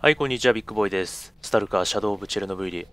はい、こんにちは、ビッグボーイです。スタルカー、シャドウ・オブ・チェルノブイリ。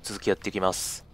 続きやっていきます。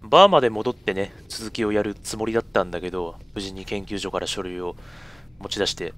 バーまで戻ってね、続きをやるつもりだったんだけど、無事に研究所から書類を持ち出して、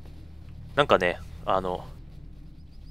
なんかね、あの、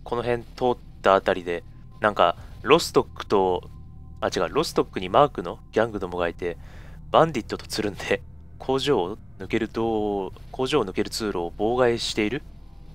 この辺通ったあたりで、なんか、ロストックと、あ、違う、ロストックにマークのギャングどもがいて、バンディットとつるんで、工場を抜けると、工場を抜ける通路を妨害している、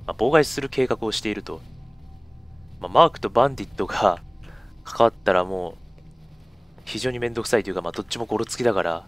まあ、妨害する計画をしていると。まあ、マークとバンディットが 関わったらもう非常にめんどくさいというか、まあ、どっちもゴロつきだから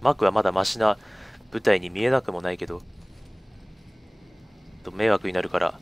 マークはまだマシな舞台に見えなくもないけどと迷惑になるから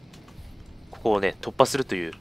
ここをね突破するという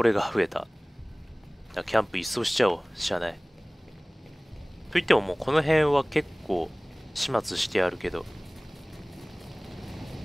これが増えた。キャンプ一掃しちゃおう。しゃあない。といってももうこの辺は結構始末してあるけど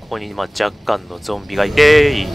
ここにまあ若干のゾンビがいて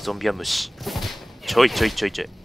ゾンビは虫。ちょいちょいちょいちょい。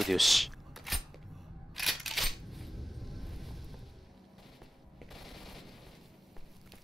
れでよし。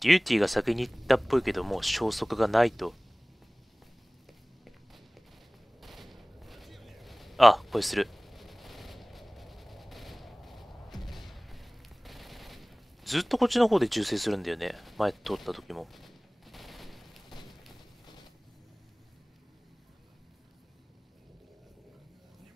デューティーが先に行ったっぽいけどもう消息がないと。あこれする。ずっとこっちの方で銃声するんだよね。前通った時も。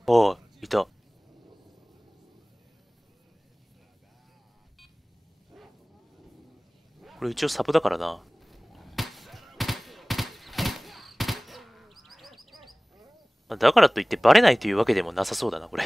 ああいたこれ一応サブだからな。だからといってバレないというわけでもなさそうだなこれ。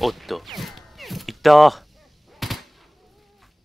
おっと。いった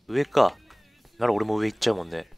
上か。なら俺も上行っちゃうもんね。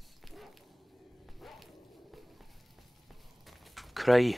暗い。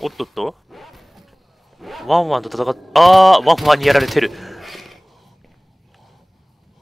おっとっと？ワンワンと戦っあーワンワンにやられてる。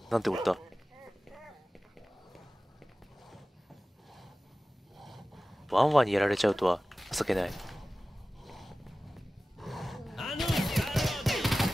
なんてこった？ワンワンにやられちゃうとは情けない。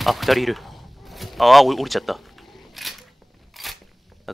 あ二人いる。ああ降りちゃった。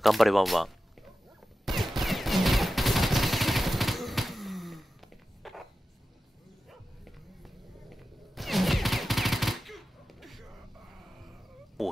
頑張れワンワン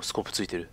スコープついてる？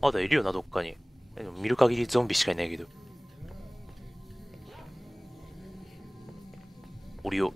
まだいるよなどっかに。見る限りゾンビしかいないけど。降りよう。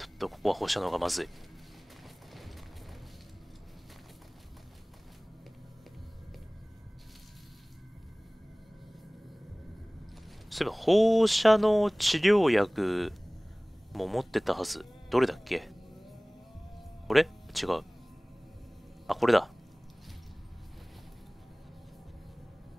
ちょっとここは放射能がまずい。そういえば放射能治療薬も持ってたはず。どれだっけ？これ？違う。あこれだ。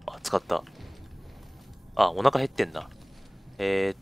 あ使った。あお腹減ってんなえー、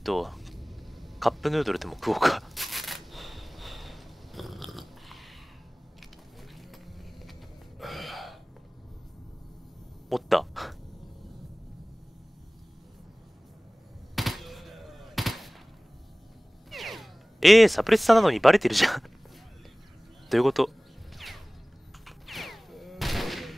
っとカップヌードルでも食おうか。おった。えー、サプレッサーなのにバレてるじゃん。どういうこと？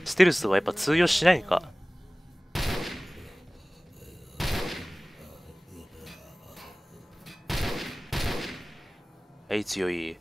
ステルスはやっぱ通用しないのか？はい強い。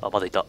あまだいた。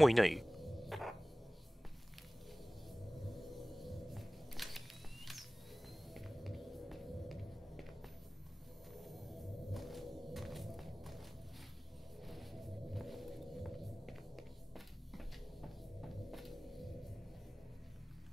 もういない？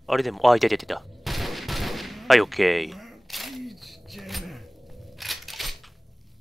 あれでも、あ、いたいたいた。はい、オッケー。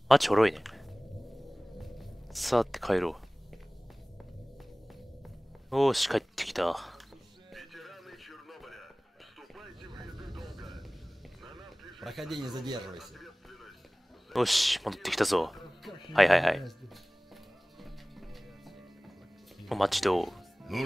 あ、ちょろいね。さあって帰ろう。おーし、帰ってきた。よし、戻ってきたぞ。はいはいはい。お待ちどう。オ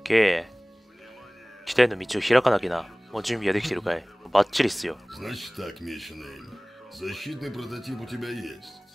ッケー。期待の道を開かなきゃな。もう準備はできてるかい。バッチリっすよ。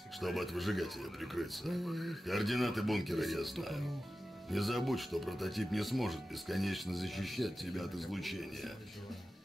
Значит так, Меченый. Защитный прототип у тебя есть, чтобы от выжигателя прикрыться. Координаты бункера я знаю. Не забудь, что прототип не сможет бесконечно защищать тебя от излучения.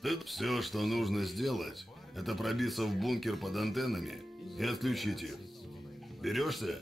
Ты все, что нужно сделать, это пробиться в бункер под антеннами и отключить их. Берешься?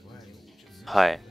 Хай.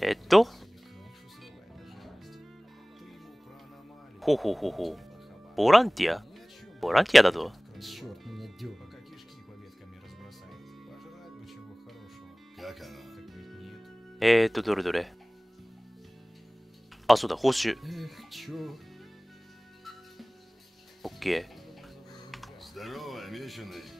えっとほうほうほうほう。ボランティアボランティアだ とえーと、どれどれあ、そうだ、報酬。オッケー。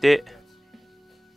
で、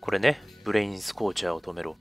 これね、ブレインスコーチャーを止めろ。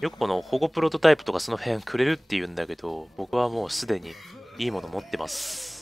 よくこの保護プロトタイプとかその辺くれるって言うんだけど、僕はもうすでにいいもの持ってます。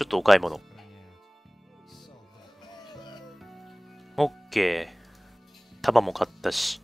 ちょっとお買い物。オッケー。束も買ったし。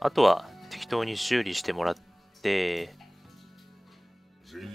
あとは適当に修理してもらって、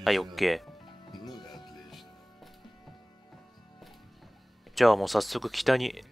はい、オッケー。じゃあもう早速北に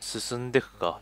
進んでくか。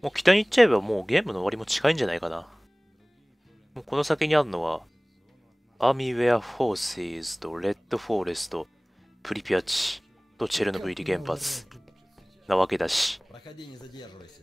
もう北に行っちゃえばもうゲームの終わりも近いんじゃないかな。もうこの先にあるのは、 Army Warehouses と Red Forest、プリピアチとチェルノブイリ原発なわけだし、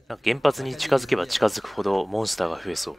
なんか原発に近づけば近づくほどモンスターが増えそう。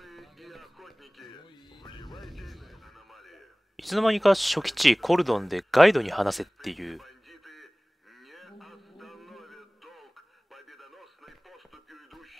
いつの間にか初期値コルドンでガイドに話せっていう。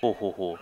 ほうほうほう。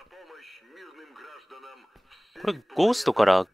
これゴーストから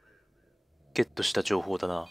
ゲットした情報だな。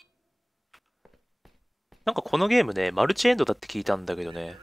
なんかこのゲームね、マルチエンドだって聞いたんだけどね。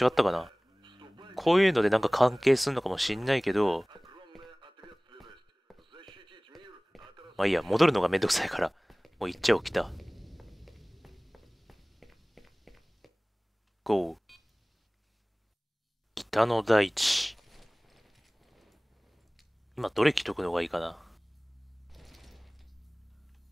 違ったかな？こういうのでなんか関係するのかもしんないけど、まあいいや、戻るのがめんどくさいから。もう行っちゃおう、来た。GO。北の大地。今、どれ着とくのがいいかな？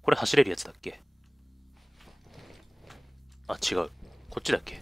これ走れるやつだっけ？あ、違う。こっちだっけ？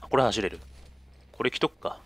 あ、これ走れる。これ着とくか。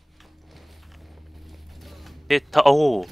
で、た、おお。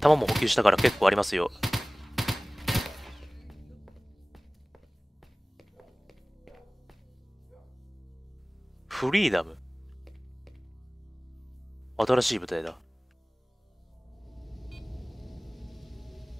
弾も補給したから結構ありますよ。フリーダム。新しい舞台だ。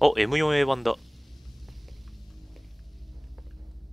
あ、M4A1 だ。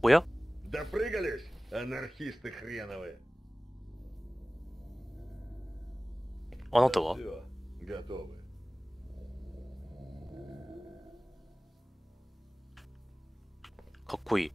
おや Допрыгались, анархисты хреновые. あなたはかっこいい。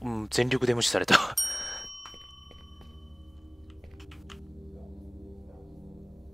うん、全力で無視された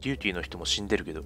デューティーの人も死んでるけど。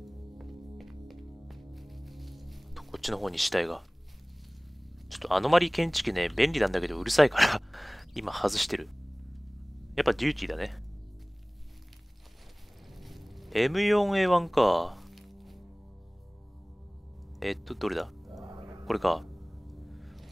ちの方に死体が。ちょっとアノマリー検知器ね、便利なんだけどうるさいから 今外してる。やっぱデューティーだね。M4A1 か。えっと、どれだ？これか。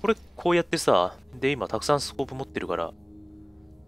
これ、こうやってさ、で、今たくさんスコープ持ってるから、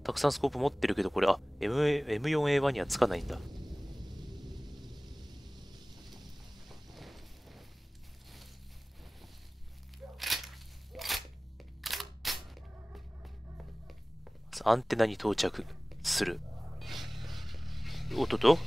たくさんスコープ持ってるけど、これ、あ、M、M4A1 にはつかないんだ。アンテナに到着する。おっと？っと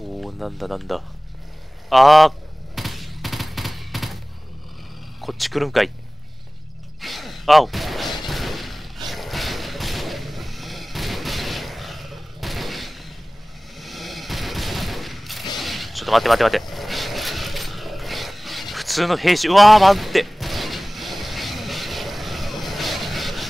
おおなんだなんだ。あーこっち来るんかい。あおちょっと待って待って待って。通の兵士、うわー待って。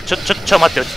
ちょ、ちょ、ちょ、待って。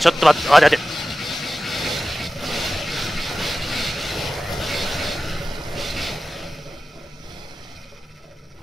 ちょっと待って、待って待って。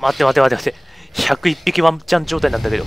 待って待って待って待って。101匹ワンチャン状態なんだけど。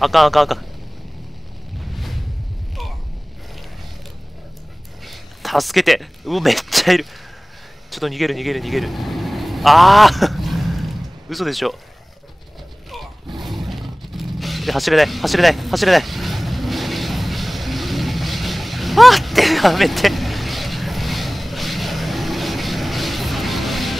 あかんあかんあかん。助けてうめっちゃいるちょっと逃げる逃げる逃げる。ああ 嘘でしょ。で走れない。走れない。走れない。待ってやめて。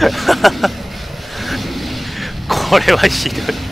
これはひどい。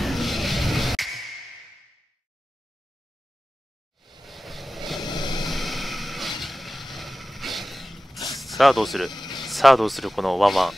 さあどうする？さあどうするこのワンワン。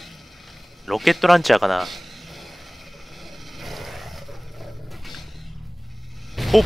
ロケットランチャーかな？ほっ。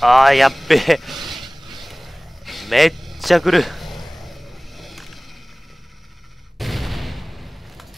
あーやっべえ。めっちゃ来る。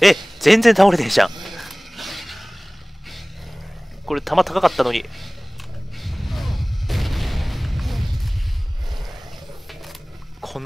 え全然倒れてんじゃん。これ弾高かったのに。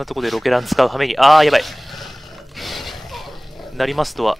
なとこでロケラン使うはめに。あーやばい。なりますとは。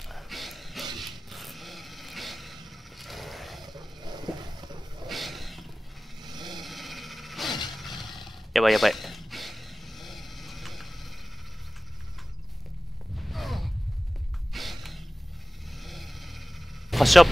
やばいやばい。発射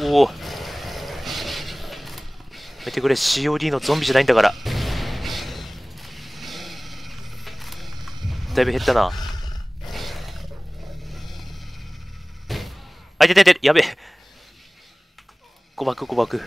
おおやめてくれ。COD のゾンビじゃないんだから。だいぶ減ったな。あいてててやべえ。誤爆誤爆。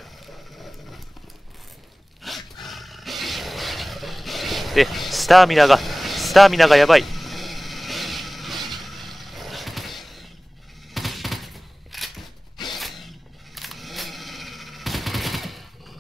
でスターミナがスターミナがやばい。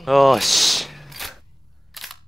よし。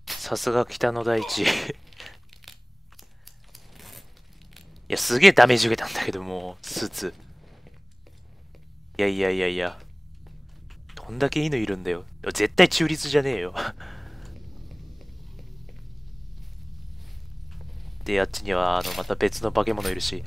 さすが北の大地。いやすげえダメージ受けたんだけどもうスーツ。いやいやいやいや。どんだけいいのいるんだよ。絶対中立じゃねえよ。であっちにはあのまた別の化け物いるし。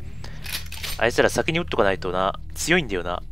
あいつら先に撃っとかないとな。強いんだよな。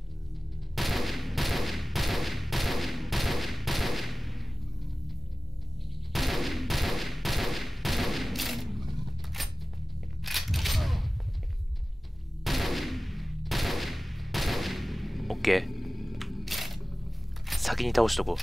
倒しとこう。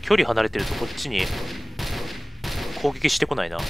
距離離れてるとこっちに攻撃してこないな。ちょ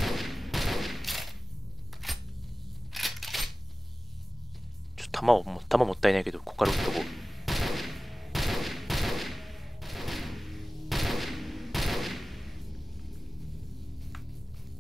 っと弾を弾もったいないけどここから撃っとこう。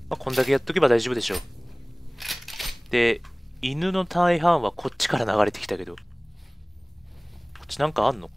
まあ、こんだけやっとけば大丈夫でしょう。で犬の大半はこっちから流れてきたけど。こっちなんかあんの？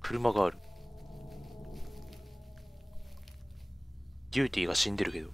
車がある。デューティーが死んでるけど。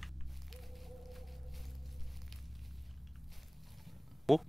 お？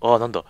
ああなんだ。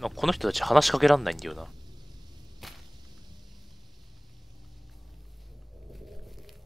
なこの人たち話しかけらんないんだよな。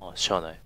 あしゃあない。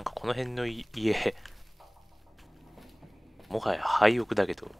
なんかこの辺の 家もはや廃屋だけど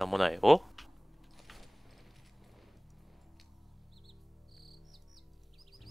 なんもない。お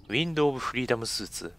ウィンドウ・オブ・フリーダム・スーツ。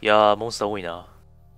いやー、モンスター多いな。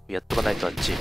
やっとかないとあっち。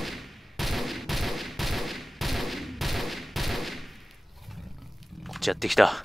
こっちやってきた。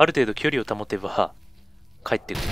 ある程度距離を保てば帰ってくる。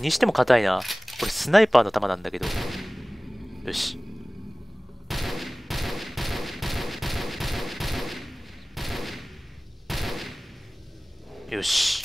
にしても硬いな。これスナイパーの弾なんだけど。よし。よし。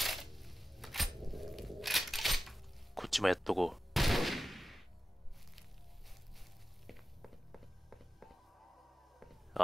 こっちもやっとこう。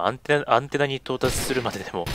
アンテナ、アンテナに到達するまででも、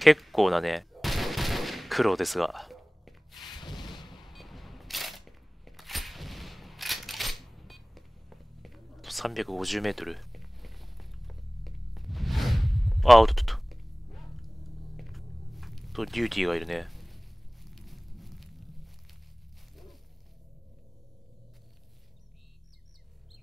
結構なね、苦労ですが。350メートル。あ、おっとっと。と、デューティーがいるね。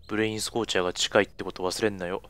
ブレインスコーチャーが近いってこと忘れんなよ。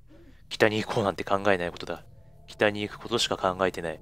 北に行こうなんて考えないことだ。北に行くことしか考えてない。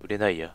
売れないや。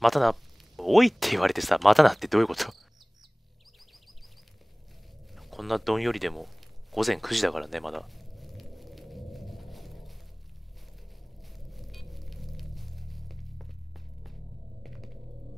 またな、多いって言われてさ、またなってどういうこと？こんなどんよりでも午前9時だからね、まだ。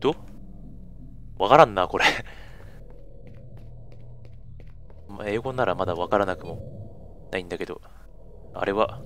ど？わからんな、これまあ、英語ならまだわからなくもないんだけど、あれは？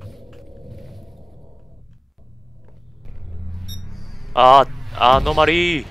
ああ、アノマリー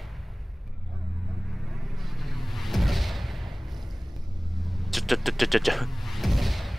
ちょちょちょちょちょちょ。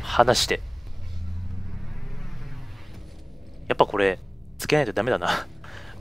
話して。やっぱこれ、つけないとダメだな。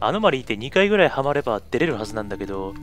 アノマリーって2回ぐらいハマれば出れるはずなんだけど、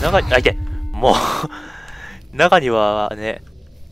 中に、あ、いてもう 中にはね、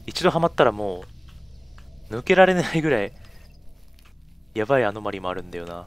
一度ハマったらもう、抜けられないぐらい、やばいアノマリーもあるんだよな。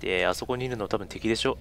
で、あそこにいるの多分敵でしょ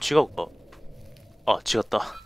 違うか？あ、違った。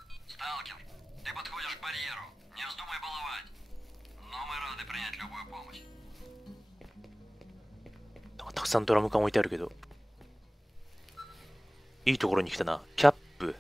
くさんドラム缶置いてあるけど。いいところに来たな。キャップ。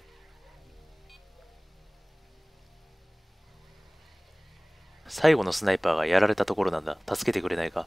最後のスナイパーがやられたところなんだ。助けてくれないか。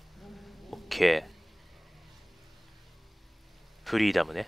オッケー。フリーダムね。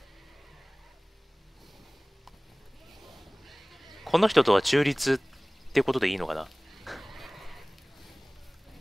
この人とは中立ってことでいいのかな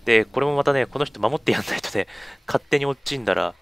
で、これもまたね、この人守ってやんないとね、勝手に落ちんだら、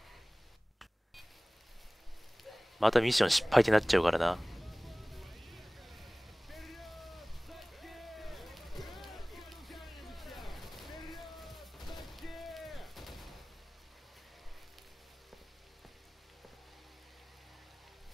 またミッション失敗ってなっちゃうからな。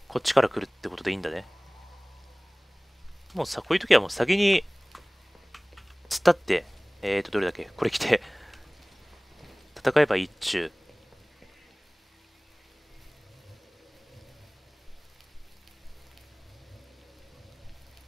こっちから来るってことでいいんだね。もうさ、こういう時はもう先に、突っ立って、えーと、どれだけ？これ着て、戦えば一中。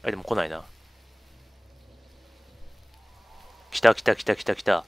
あ、でも来ないな。来た来た来た来た来た。あ、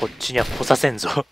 こっちには来させんぞ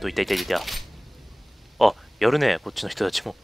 と、いたいたいた。あ、やるね、こっちの人たちも。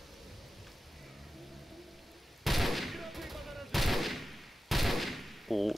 お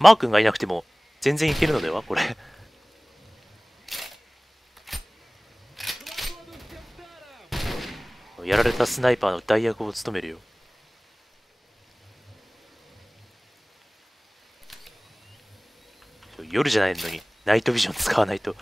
マー君がいなくても全然いけるのではこれやられたスナイパーの代役を務めるよ。夜じゃないのにナイトビジョン使わないと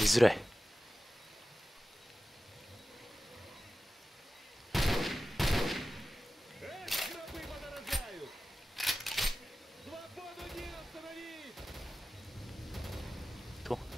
見づらい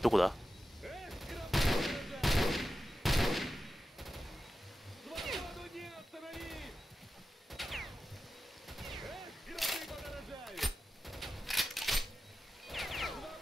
どこだ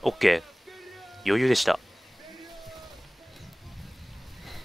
オッケー余裕でした。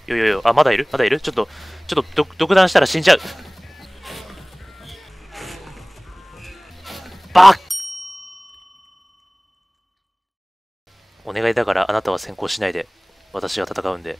よよよあまだいる？まだいる？ちょっとちょっと独断したら死んじゃう。バッお願いだからあなたは先行しないで。私が戦うんで。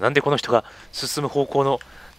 なんでこの人が進む方向の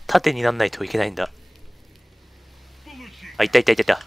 縦になんないといけないんだ。あいたいたいたいた。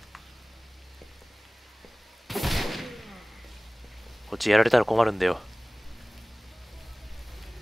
こっちやられたら困るんだよ。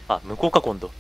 あ向こうか今度。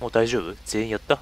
もう大丈夫？全員やった？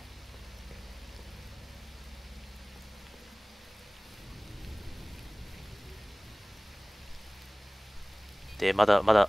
で、まだ、まだ、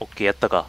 オッケーやったか。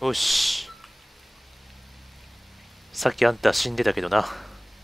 よし。さっきあんた死んでたけどな。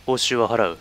報酬は払う。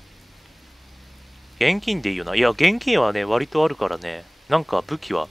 現金でいいよな。いや、現金はね、割とあるからね。なんか武器は。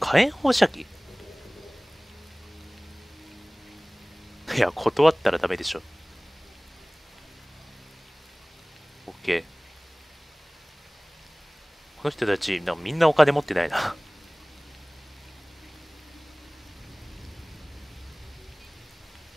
火炎放射器？や、断ったらダメでしょ。オッケー。この人たち、なみんなお金持ってないな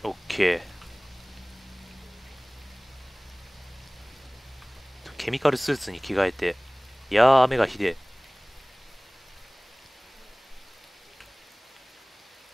オッケー。ケミカルスーツに着替えて、いやー、雨がひでえ。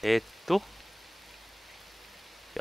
えー、っ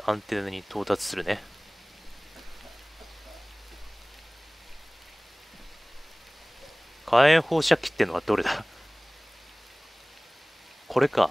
アンテナに到達するね。火炎放射器ってのはどれだ？これか。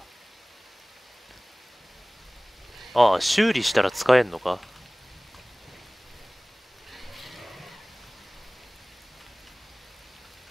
ああ、修理したら使えんのか？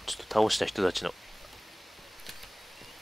ちょっと倒した人たちの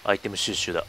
アイテム収集だ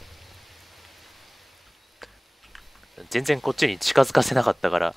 全然こっちに近づかせなかったから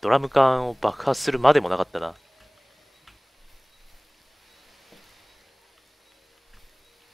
ドラム缶を爆発するまでもなかったな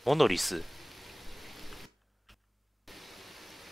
モノリス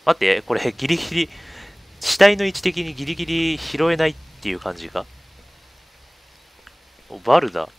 待ってこれギリギリ死体の位置的にギリギリ拾えないっていう感じか？おバルだ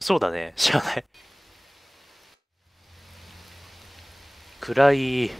そうだね。知らない。暗い。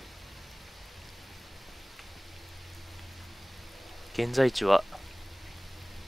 現在地は、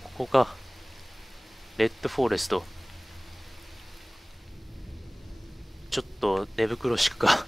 ここか。レッドフォーレスト。ちょっと寝袋敷くか。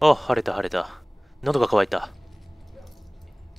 あ、晴れた晴れた。喉が渇いた。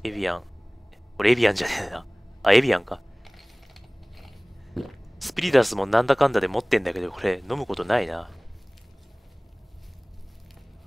エビアン。これエビアンじゃねえな。あ、エビアンか。スピリダスもなんだかんだで持ってんだけど、これ飲むことないな。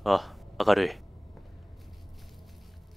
あ、明るい。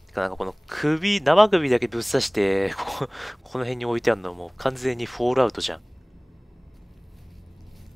てかなんかこの首、生首だけぶっ刺して、ここ、の辺に置いてあるのも完全にフォールアウトじゃん。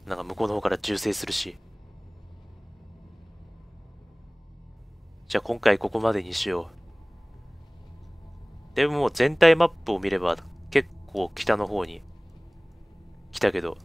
なんか向こうの方から銃声するし。じゃあ今回ここまでにしよう。でももう全体マップを見れば結構北の方に来たけど。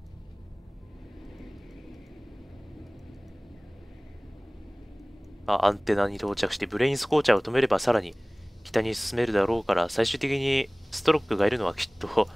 あ、アンテナに到着してブレインスコーチャーを止めればさらに北に進めるだろうから最終的にストロックがいるのはきっと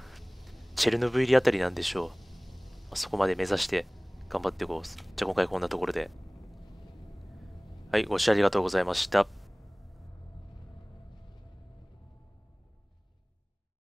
チェルノブイリあたりなんでしょう。そこまで目指して頑張っていこう。じゃあ今回こんなところで。はい、ご視聴ありがとうございました。